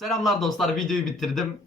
Selamlar dostlar videoyu bitirdim.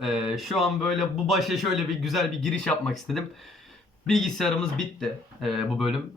Ee, şu an böyle bu başa şöyle bir güzel bir giriş yapmak istedim. Bilgisayarımız bitti ee, bu bölüm.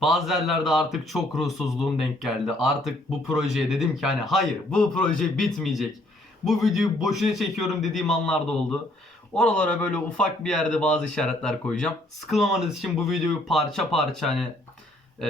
Bazı yerlerde artık çok ruhsuzluğum denk geldi. Artık bu projeye dedim ki hani hayır bu proje bitmeyecek. Bu videoyu boşuna çekiyorum dediğim anlarda oldu. Oralara böyle ufak bir yerde bazı işaretler koyacağım. Sıkılmamanız için bu videoyu parça parça hani e,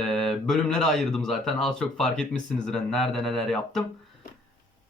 bölümlere ayırdım zaten. Az çok fark etmişsinizdir hani nerede neler yaptım.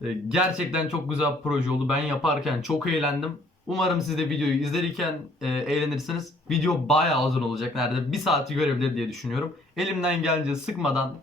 E, Gerçekten çok güzel bir proje oldu. Ben yaparken çok eğlendim. Umarım siz de videoyu izlerken e, eğlenirsiniz. Video bayağı uzun olacak. Nerede bir saati görebilir diye düşünüyorum. Elimden gelince sıkmadan,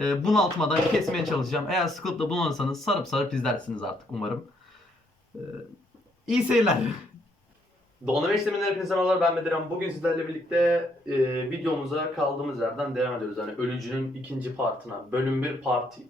e, bunaltmadan kesmeye çalışacağım. Eğer sıkılıp da bunalırsanız sarıp sarıp izlersiniz artık umarım. E, iyi seyirler. Donanım işleminden hepinize merhabalar ben Bedirhan. Bugün sizlerle birlikte e, videomuza kaldığımız yerden devam ediyoruz. Yani Ölücü'nün ikinci partına. Bölüm 1 parti.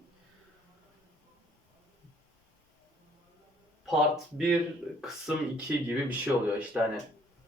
Part 1 kısım 2 gibi bir şey oluyor işte hani.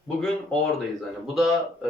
Bugün oradayız hani. Bu da e,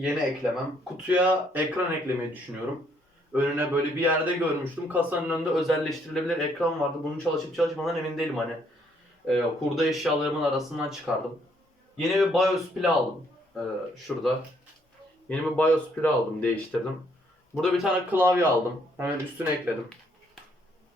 yeni eklemem. Kutuya ekran eklemeyi düşünüyorum. Önüne böyle bir yerde görmüştüm. Kasanın önünde özelleştirilebilir ekran vardı. Bunun çalışıp çalışmadan emin değilim hani. E, hurda eşyalarımın arasından çıkardım. Yeni bir BIOS pili aldım. E, şurada. Yeni bir BIOS pili aldım. Değiştirdim. Burada bir tane klavye aldım. Hemen üstüne ekledim.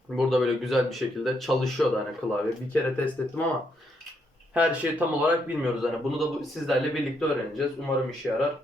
Burada böyle güzel bir şekilde çalışıyordu hani klavye. Bir kere test ettim ama her şeyi tam olarak bilmiyoruz hani. Bunu da bu, sizlerle birlikte öğreneceğiz. Umarım işe yarar.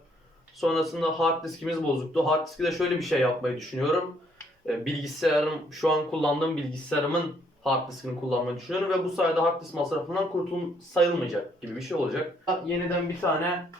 Sonrasında hard diskimiz bozuktu. Hard diski de şöyle bir şey yapmayı düşünüyorum. E, Bilgisayarım, şu an kullandığım bilgisayarımın hard diskini kullanmayı düşünüyorum ve bu sayede hard disk masrafından kurtulum sayılmayacak gibi bir şey olacak. Yeniden bir tane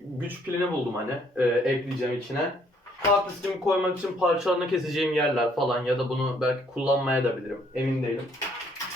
güç pilini buldum hani e, ekleyeceğim içine. Hard diskimi koymak için parçalarını keseceğim yerler falan ya da bunu belki kullanmaya da bilirim. Emin değilim.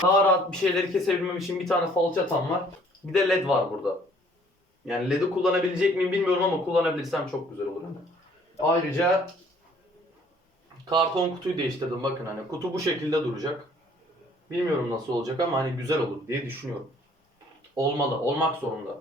Daha rahat bir şeyleri kesebilmem için bir tane falçatam var. Bir de led var burada. Yani led'i kullanabilecek miyim bilmiyorum ama kullanabilirsem çok güzel olur. Ayrıca karton kutuyu değiştirdim bakın hani kutu bu şekilde duracak. Bilmiyorum nasıl olacak ama hani güzel olur diye düşünüyorum. Olmalı, olmak zorunda.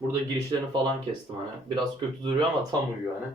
Burada girişlerini falan kestim hani. Biraz kötü duruyor ama tam uyuyor hani.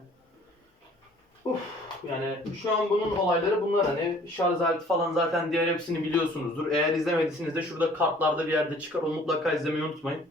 Uf, yani şu an bunun olayları bunlar hani şarj falan zaten diğer hepsini biliyorsunuzdur. Eğer izlemediyseniz de şurada kartlarda bir yerde çıkar onu mutlaka izlemeyi unutmayın.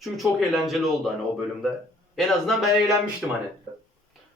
Çünkü çok eğlenceli oldu hani o bölümde. En azından ben eğlenmiştim hani.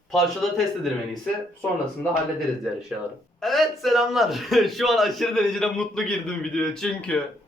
Parçada test edelim en iyisi. Sonrasında hallederiz diğer eşyaları. Evet selamlar. şu an aşırı derecede mutlu girdim videoya çünkü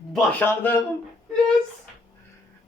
başardım. Yes.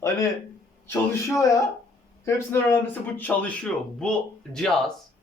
Hani çalışıyor ya. Hepsinden önemlisi bu çalışıyor. Bu cihaz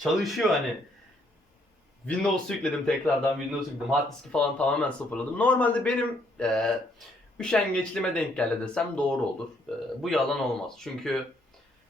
çalışıyor hani. Windows yükledim tekrardan Windows yükledim. Hard diski falan tamamen sıfırladım. Normalde benim e, üşengeçliğime denk geldi desem doğru olur. E, bu yalan olmaz. Çünkü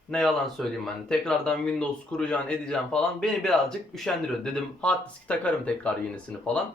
ne yalan söyleyeyim ben. Tekrardan Windows kuracağım, edeceğim falan beni birazcık üşendiriyor. Dedim hard diski takarım tekrar yenisini falan.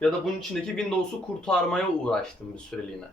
Ya da bunun içindeki Windows'u kurtarmaya uğraştım bir süreliğine.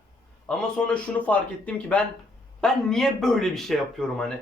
Ama sonra şunu fark ettim ki ben ben niye böyle bir şey yapıyorum hani?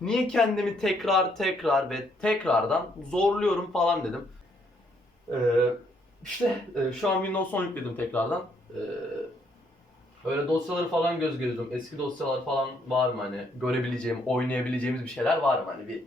Niye kendimi tekrar tekrar ve tekrardan zorluyorum falan dedim. Ee, işte e, şu an Windows 10 yükledim tekrardan. Ee, öyle dosyaları falan göz gözüm. Eski dosyalar falan var mı hani görebileceğim, oynayabileceğimiz bir şeyler var mı hani bir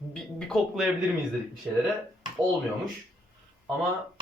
bir, bir koklayabilir miyiz dedik bir şeylere. Olmuyormuş. Ama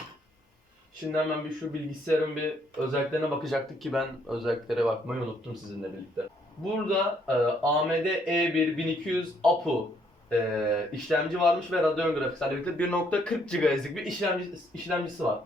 Şimdi hemen bir şu bilgisayarın bir özelliklerine bakacaktık ki ben özelliklere bakmayı unuttum sizinle birlikte. Burada e, AMD E1 1200 APU e, işlemci varmış ve Radeon grafiklerle birlikte 1.40 GHz'lik bir işlemci, işlemcisi var.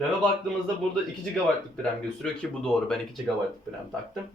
RAM'e baktığımızda burada 2 GB'lık bir RAM gösteriyor ki bu doğru ben 2 GB'lık bir RAM taktım.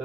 E,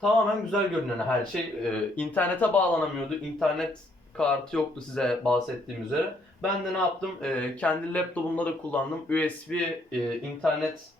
tamamen güzel görünüyor her şey. E, internete bağlanamıyordu. İnternet kartı yoktu size bahsettiğim üzere. Ben de ne yaptım? Ee, kendi laptopumda da kullandım. USB e, internet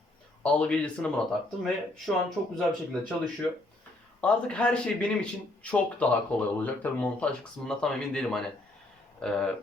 algılayıcısını buna taktım ve şu an çok güzel bir şekilde çalışıyor. Artık her şey benim için çok daha kolay olacak. Tabii montaj kısmında tam emin değilim hani. E,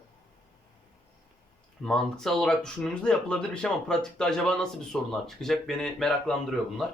mantıksal olarak düşündüğümüzde yapılabilir bir şey ama pratikte acaba nasıl bir sorunlar çıkacak beni meraklandırıyor bunlar.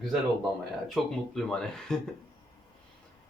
Güzel oldu ama ya. Çok mutluyum hani.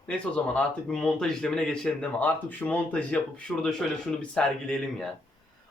Neyse o zaman artık bir montaj işlemine geçelim değil mi? Artık şu montajı yapıp şurada şöyle şunu bir sergileyelim ya.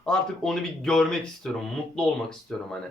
Artık onu bir görmek istiyorum. Mutlu olmak istiyorum hani.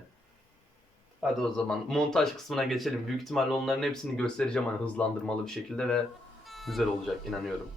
Hadi o zaman montaj kısmına geçelim. Büyük ihtimalle onların hepsini göstereceğim hani hızlandırmalı bir şekilde ve güzel olacak inanıyorum.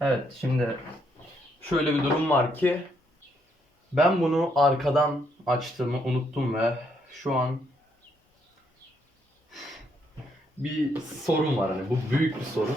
Evet şimdi şöyle bir durum var ki ben bunu arkadan açtığımı unuttum ve şu an bir sorun var hani bu büyük bir sorun.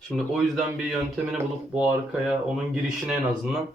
Şimdi o yüzden bir yöntemini bulup bu arkaya onun girişine en azından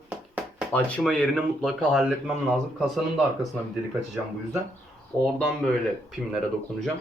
açma yerini mutlaka halletmem lazım. Kasanın da arkasına bir delik açacağım bu yüzden. Oradan böyle pimlere dokunacağım.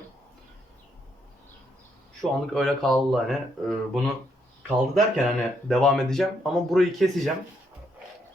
Şu anlık öyle kaldı hani Ee, bunu kaldı derken hani devam edeceğim ama burayı keseceğim.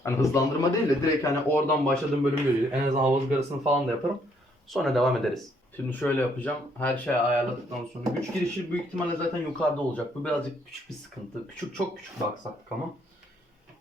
Hani hızlandırma değil de direkt hani oradan başladığım bölüm görüyor. En azından hava ızgarasını falan da yaparım. Sonra devam ederiz. Şimdi şöyle yapacağım. Her şeyi ayarladıktan sonra güç girişi büyük ihtimalle zaten yukarıda olacak. Bu birazcık küçük bir sıkıntı. Küçük çok küçük bir aksaklık ama.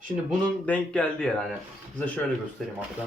Şimdi bunun denk geldiği yer hani size şöyle göstereyim hatta.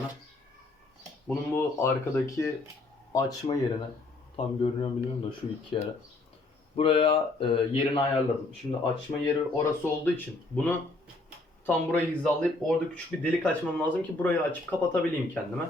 Bunun bu arkadaki açma yerine tam görünüyor bilmiyorum da şu iki yere. Buraya e, yerini ayarladım. Şimdi açma yeri orası olduğu için bunu tam burayı hizalayıp orada küçük bir delik açmam lazım ki burayı açıp kapatabileyim kendime.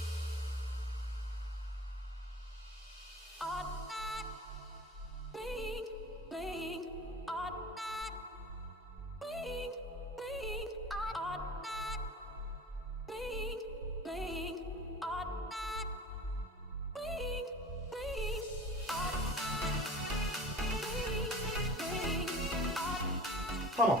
Tamam.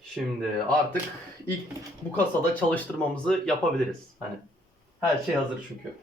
Şimdi artık ilk bu kasada çalıştırmamızı yapabiliriz. Hani her şey hazır çünkü.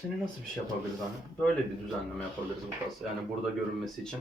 Seni nasıl bir şey yapabiliriz hani? Böyle bir düzenleme yapabiliriz bu kas. Yani burada görünmesi için.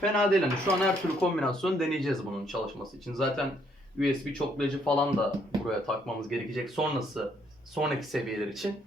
Fena değil hani. Şu an her türlü kombinasyon deneyeceğiz bunun çalışması için. Zaten USB çoklayıcı falan da buraya takmamız gerekecek sonrası sonraki seviyeler için.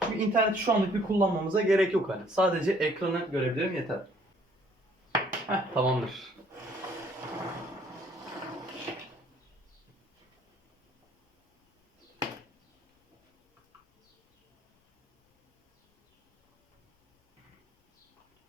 Çünkü interneti şu anlık bir kullanmamıza gerek yok hani. Sadece ekranı görebilirim yeter. Heh, tamamdır.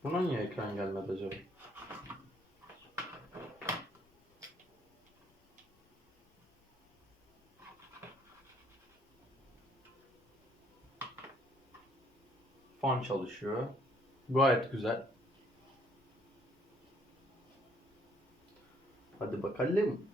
Buna niye ekran gelmedi acaba? Fan çalışıyor. Gayet güzel. Hadi bakalım.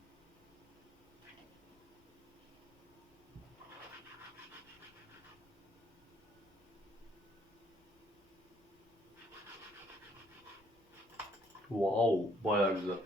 Wow, bayağı güzel.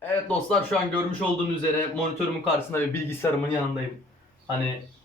Evet dostlar şu an görmüş olduğunuz üzere monitörümün karşısında ve bilgisayarımın yanındayım. Hani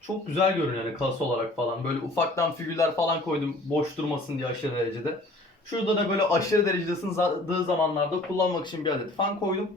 çok güzel görünüyor yani kasa olarak falan. Böyle ufaktan figürler falan koydum boş durmasın diye aşırı derecede. Şurada da böyle aşırı derecede ısındığı zamanlarda kullanmak için bir adet fan koydum.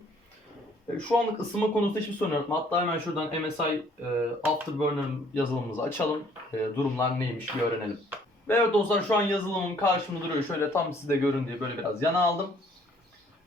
E, Şu anlık ısınma konusunda hiçbir sorun yok. Hatta hemen şuradan MSI e, Afterburner yazılımımızı açalım. E, durumlar neymiş bir öğrenelim. Ve evet dostlar şu an yazılımım karşımda duruyor. Şöyle tam size görün diye böyle biraz yana aldım.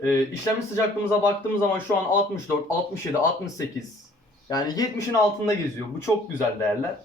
E, işlemci sıcaklığımıza baktığımız zaman şu an 64, 67, 68. Yani 70'in altında geziyor. Bu çok güzel değerler.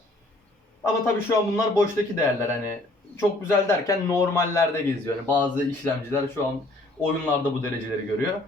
Ama tabii şu an bunlar boştaki değerler hani çok güzel derken normallerde geziyor. Yani bazı işlemciler şu an oyunlarda bu dereceleri görüyor.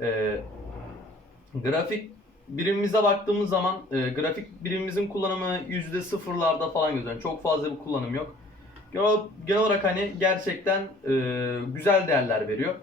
Ee, grafik birimimize baktığımız zaman e, grafik birimimizin kullanımı yüzde sıfırlarda falan. Yani çok fazla bir kullanım yok. Genel, genel olarak hani gerçekten e, güzel değerler veriyor.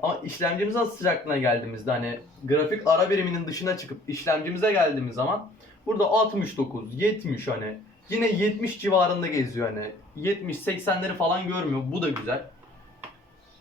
Ama işlemcimiz az sıcaklığına geldiğimizde hani grafik ara biriminin dışına çıkıp işlemcimize geldiğimiz zaman burada 69, 70 hani yine 70 civarında geziyor hani 70-80'leri falan görmüyor. Bu da güzel.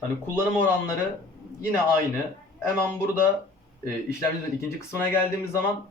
Hani kullanım oranları yine aynı. Hemen burada e, işlemcimizin ikinci kısmına geldiğimiz zaman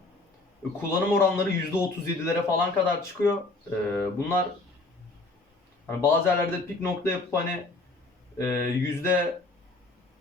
e, kullanım oranları %37'lere falan kadar çıkıyor. E, bunlar hani bazı yerlerde pik nokta yapıp hani e,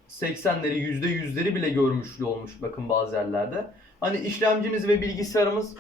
80'leri, %100'leri bile görmüşlü olmuş bakın bazı yerlerde. Hani işlemcimiz ve bilgisayarımız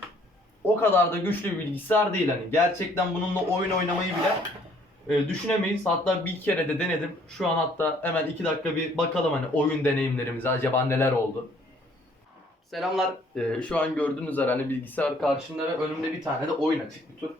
o kadar da güçlü bir bilgisayar değil hani. Gerçekten bununla oyun oynamayı bile e, düşünemeyiz. Hatta bir kere de denedim. Şu an hatta hemen iki dakika bir bakalım hani oyun deneyimlerimize acaba neler oldu. Selamlar. E, şu an gördüğünüz üzere hani bilgisayar karşımda ve önümde bir tane de oyun açık bir tur.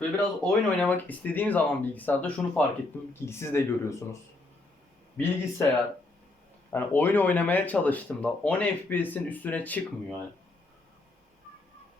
Böyle biraz oyun oynamak istediğim zaman bilgisayarda şunu fark ettim ki siz de görüyorsunuz. Bilgisayar yani oyun oynamaya çalıştığımda 10 FPS'in üstüne çıkmıyor yani.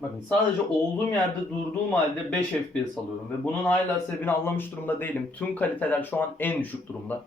Bakın sadece olduğum yerde durduğum halde 5 FPS alıyorum ve bunun hala sebebini anlamış durumda değilim. Tüm kaliteler şu an en düşük durumda.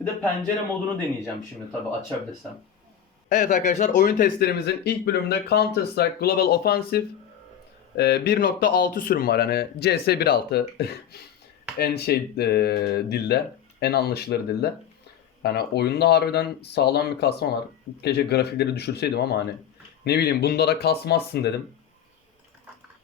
Bir de pencere modunu deneyeceğim şimdi tabi açabilirsem. Evet arkadaşlar oyun testlerimizin ilk bölümünde Counter Strike Global Offensive e, 1.6 sürüm var hani CS 1.6 en şey e, dilde en anlaşılır dilde. Yani oyunda harbiden sağlam bir kasma var. Keşke grafikleri düşürseydim ama hani ne bileyim bunda da kasmazsın dedim.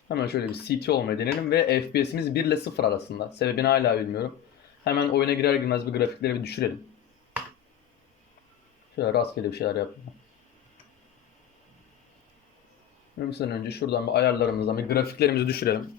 Hemen şöyle bir CT olmayı deneyelim ve FPS'imiz 1 ile 0 arasında. Sebebini hala bilmiyorum. Hemen oyuna girer girmez bir grafikleri bir düşürelim. Şöyle rastgele bir şeyler yapalım. Ömseden önce şuradan bir ayarlarımızdan bir grafiklerimizi düşürelim.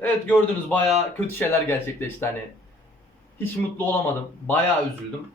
Evet gördünüz bayağı kötü şeyler gerçekleşti hani. Hiç mutlu olamadım. Bayağı üzüldüm.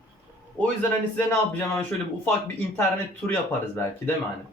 O yüzden hani size ne yapacağım hemen şöyle bir ufak bir internet turu yaparız belki değil mi hani?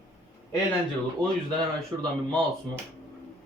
Eğlenceli olur. O yüzden hemen şuradan bir mouse'umu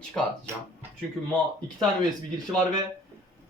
çıkartacağım. Çünkü iki tane USB girişi var ve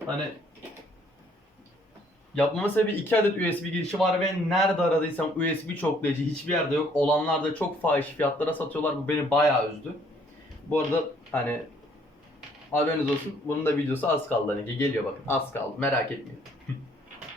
hani yapmamın sebebi iki adet USB girişi var ve nerede aradıysam USB çoklayıcı hiçbir yerde yok. Olanlar da çok fahiş fiyatlara satıyorlar. Bu beni bayağı üzdü. Bu arada hani haberiniz olsun. Bunun da videosu az kaldı hani geliyor bakın. Az kaldı. Merak etmeyin.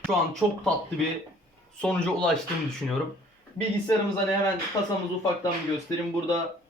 Şu an çok tatlı bir sonuca ulaştığımı düşünüyorum. Bilgisayarımız hani hemen kasamızı ufaktan bir göstereyim. Burada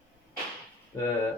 e,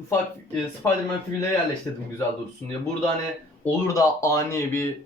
ufak e, Spider-Man figürleri yerleştirdim güzel dursun diye. Burada hani olur da ani bir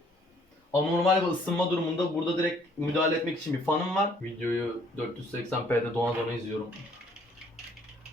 anormal bir ısınma durumunda burada direkt müdahale etmek için bir fanım var. Videoyu 480p'de dona dona izliyorum.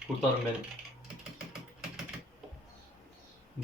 Kurtarın beni.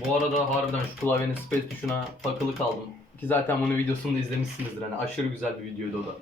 Bu arada harbiden şu klavyenin space tuşuna takılı kaldım. Ki zaten bunun videosunu da izlemişsinizdir hani aşırı güzel bir videoydu o da.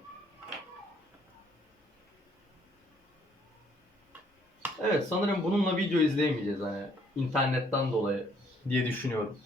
Evet sanırım bununla video izleyemeyeceğiz hani internetten dolayı diye düşünüyorum.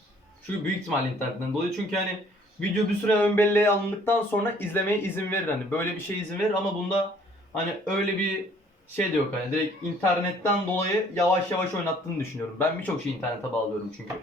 Çünkü büyük ihtimal internetten dolayı çünkü hani video bir süre ön belleğe alındıktan sonra izlemeye izin verir hani böyle bir şey izin verir ama bunda hani öyle bir şey de yok hani direkt internetten dolayı yavaş yavaş oynattığını düşünüyorum. Ben birçok şeyi internete bağlıyorum çünkü.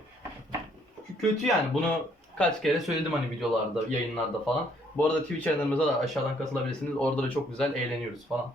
Çünkü kötü yani bunu kaç kere söyledim hani videolarda, yayınlarda falan. Bu arada Twitch yayınlarımıza da aşağıdan katılabilirsiniz. Orada da çok güzel eğleniyoruz falan.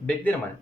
Beklerim hani.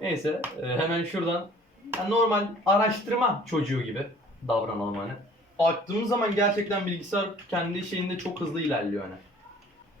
Neyse e, hemen şuradan yani normal araştırma çocuğu gibi davranalım hani. Baktığımız zaman gerçekten bilgisayar kendi şeyinde çok hızlı ilerliyor hani.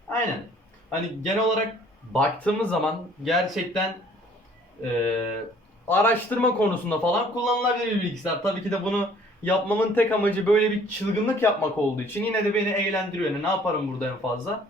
Aynen. Hani genel olarak baktığımız zaman gerçekten e, araştırma konusunda falan kullanılabilir bilgisayar. Tabii ki de bunu yapmamın tek amacı böyle bir çılgınlık yapmak olduğu için yine de beni eğlendiriyor. Yani ne yaparım burada en fazla?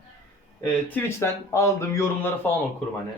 E, Twitch'ten aldığım yorumları falan okurum hani.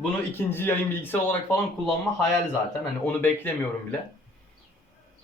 Bunu ikinci yayın bilgisayar olarak falan kullanma hayal zaten. Hani onu beklemiyorum bile.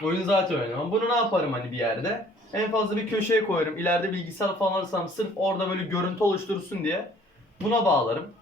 Oyun zaten ama bunu ne yaparım hani bir yerde? En fazla bir köşeye koyarım. İleride bilgisayar falan alırsam sırf orada böyle görüntü oluştursun diye buna bağlarım.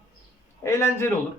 Eğlenceli olur.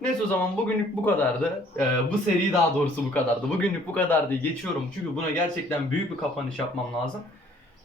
Neyse o zaman bugünlük bu kadardı. Ee, bu seri daha doğrusu bu kadardı. Bugünlük bu kadar diye geçiyorum. Çünkü buna gerçekten büyük bir kapanış yapmam lazım.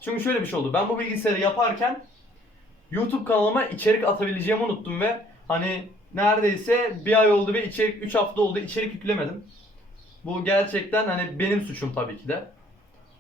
Çünkü şöyle bir şey oldu. Ben bu bilgisayarı yaparken YouTube kanalıma içerik atabileceğimi unuttum ve hani neredeyse bir ay oldu ve içerik 3 hafta oldu içerik yüklemedim. Bu gerçekten hani benim suçum tabii ki de.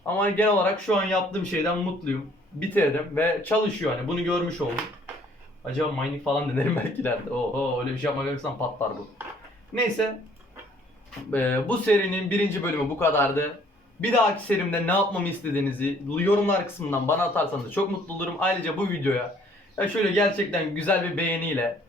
Ama genel olarak şu an yaptığım şeyden mutluyum. Bitirdim ve çalışıyor hani bunu görmüş oldum. Acaba mining falan denerim belki ileride. Oho öyle bir şey yapmak gerekirsen patlar bu. Neyse. Ee, bu serinin birinci bölümü bu kadardı. Bir dahaki serimde ne yapmamı istediğinizi yorumlar kısmından bana atarsanız çok mutlu olurum. Ayrıca bu videoya ya şöyle gerçekten güzel bir beğeniyle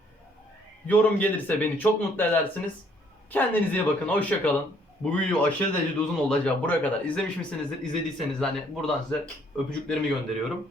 yorum gelirse beni çok mutlu edersiniz. Kendinize iyi bakın. Hoşça kalın. Bu video aşırı derecede uzun oldu acaba buraya kadar izlemiş misinizdir? İzlediyseniz hani buradan size öpücüklerimi gönderiyorum.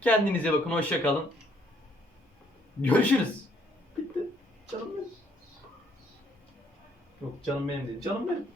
Kendinize bakın. Hoşça kalın. Görüşürüz. Bitti. Canım benim. Yok canım benim değil. Canım benim.